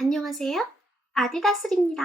안녕하세요. 아디다스입니다.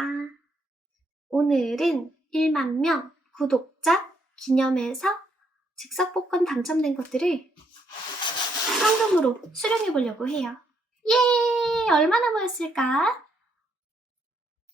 오늘은 1만 명 구독자 기념해서 즉석 복권 당첨된 것들을 현금으로 수령해 보려고 해요. 예! 얼마나 모였을까?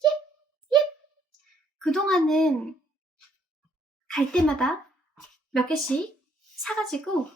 예! 예! 그동안은 갈 때마다 몇 개씩 사가지고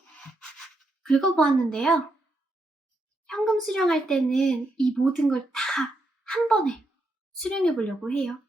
긁어보았는데요. 현금 수령할 때는 이 모든 걸 다 한 번에 수령해 보려고 해요.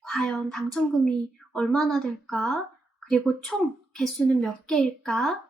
과연 당첨금이 얼마나 될까? 그리고 총 개수는 몇 개일까?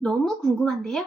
너무 궁금한데요?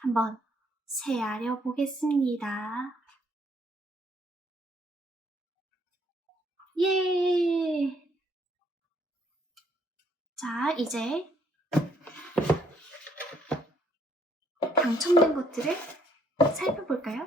한번 세아려 보겠습니다. 예! 자, 이제 당첨된 것들을 살펴볼까요?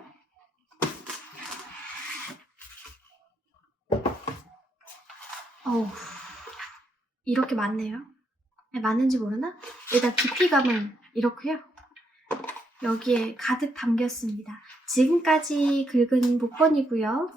어우, 이렇게 많네요. 네, 맞는지 모르나? 일단 깊이감은 이렇고요. 여기에 가득 담겼습니다. 지금까지 긁은 복권이고요.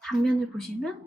단면을 보시면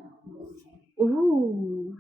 오,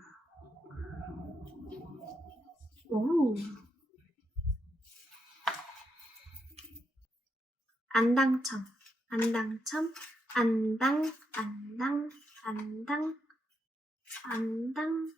오, 안 당첨, 안 당첨, 안당, 안당, 안당, 안당,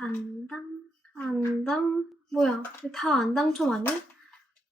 안당, 안당, 뭐야, 다 안 당첨 아니야?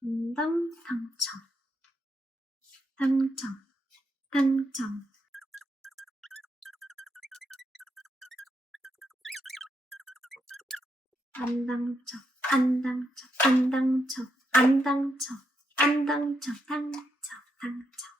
안당, 당첨, 당첨, 당첨. 안 당첨, 안당척 안당척 안당척 안당척 당척 당척.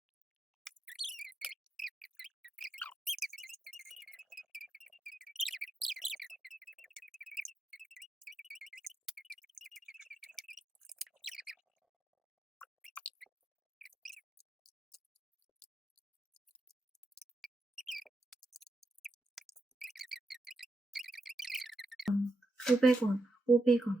500원, 500원.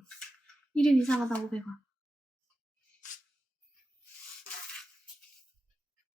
이름 이상하다, 500원.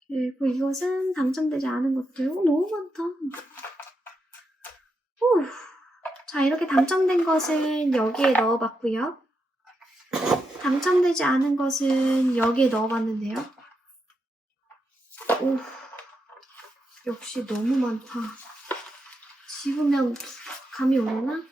그리고 이것은 당첨되지 않은 것들. 오, 너무 많다. 오. 자, 이렇게 당첨된 것은 여기에 넣어봤고요. 당첨되지 않은 것은 여기에 넣어봤는데요. 오, 역시 너무 많다. 집으면 감이 오려나?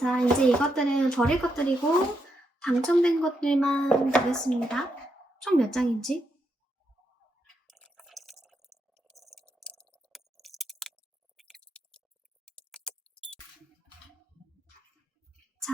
자, 이제 이것들은 버릴 것들이고 당첨된 것들만 보겠습니다. 총 몇 장인지. 자,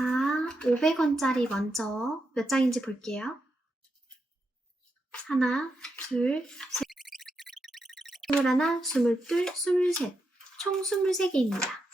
500원짜리 먼저 몇 장인지 볼게요. 하나, 둘, 셋, 스물하나, 스물둘, 스물셋. 총 23개입니다.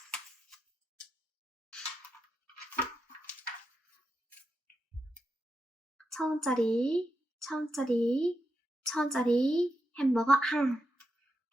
천 원짜리, 천 원짜리, 천 원짜리 햄버거 한.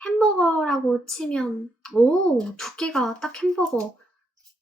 햄버거라고 치면 오 두께가 딱 햄버거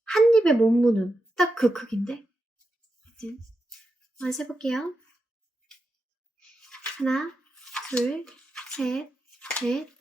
한 입에 못 무는 딱 그 크기인데. 하여튼 한번 세볼게요. 하나, 둘, 셋, 넷.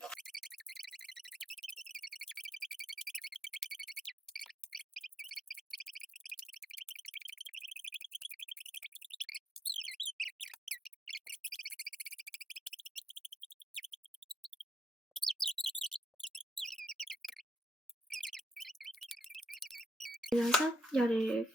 16, 17,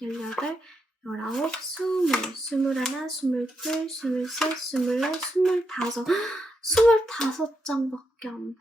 18, 19, 20, 21, 22, 23, 24, 25. 25장밖에 안 돼.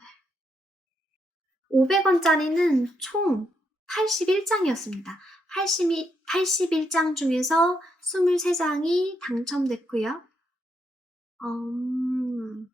500원짜리는 총 81장이었습니다. 80, 81장 중에서 23장이 당첨됐고요. 음,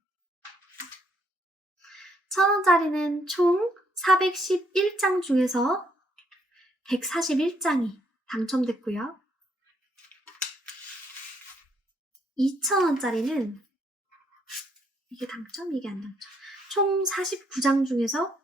1000원짜리는 총 411장 중에서 141장이 당첨됐고요. 2,000원짜리는 이게 당첨, 이게 안 당첨. 총 49장 중에서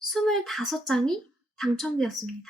25장이 당첨되었습니다.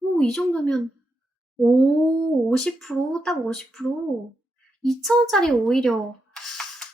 오, 이 정도면, 오, 50%, 딱 50%. 2,000원짜리 오히려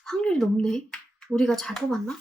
확률이 높네. 우리가 잘 뽑았나?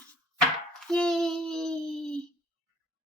예.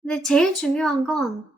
근데 제일 중요한 건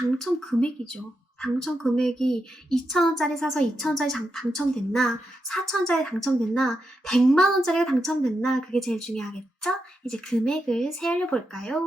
당첨 금액이죠. 당첨 금액이 2,000원짜리 사서 2,000원짜리 당첨됐나, 4,000원짜리 당첨됐나, 100만원짜리가 당첨됐나, 그게 제일 중요하겠죠? 이제 금액을 세어볼까요?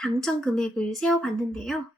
당첨 금액을 세어봤는데요.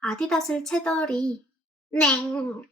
아디다스 채널이 냉.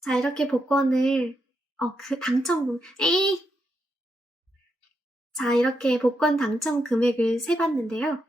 자 이렇게 복권을 어 그 당첨 금 에이. 자 이렇게 복권 당첨 금액을 세 봤는데요.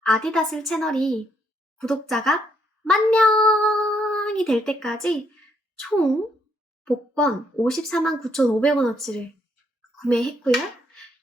아디다스 채널이 구독자가 만 명이 될 때까지 총 복권 54만 9,500원어치를 구매했고요.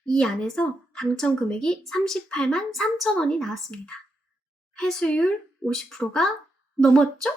이 안에서 당첨 금액이 38만 3천 원이 나왔습니다. 회수율 50%가 넘었죠? 와!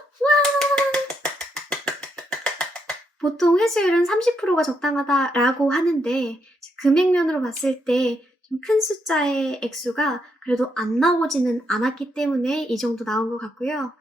보통 회수율은 30%가 적당하다라고 하는데 금액면으로 봤을 때 좀 큰 숫자의 액수가 그래도 안 나오지는 않았기 때문에 이 정도 나온 것 같고요.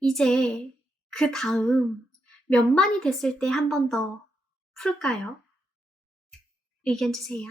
이제 그 다음 몇만이 됐을 때 한 번 더 풀까요? 의견 주세요.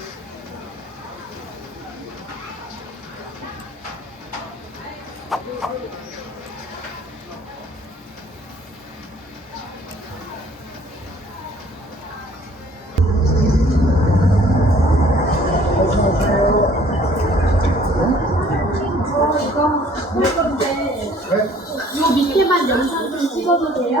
이 밑에만 영상 좀 찍어도 돼요?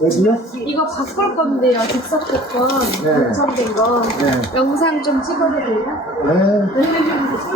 여기요? 이거 바꿀 건데요. 즉석 복권 네. 당첨된 거. 네. 영상 좀 찍어도 돼요? 네.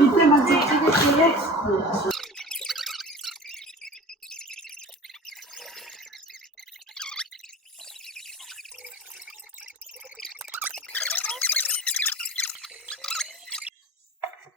밑에만 좀 찍을게요.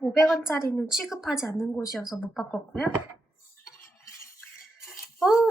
(500원짜리는) 취급하지 않는 곳이어서 못 바꿨고요.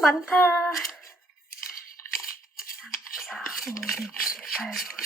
오 많다. 4, 5, 6, 7, 8, 9.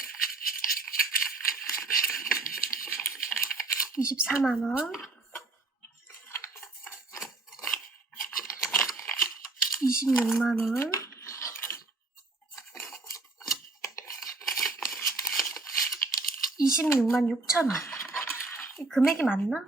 24만원. 26만원. 26만 6천원. 이 금액이 맞나?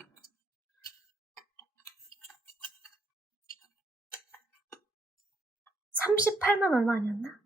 38만 얼마 아니었나?